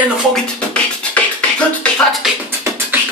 and I forget. Good, hot,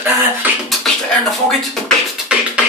uh, and the forget.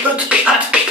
Good, hot.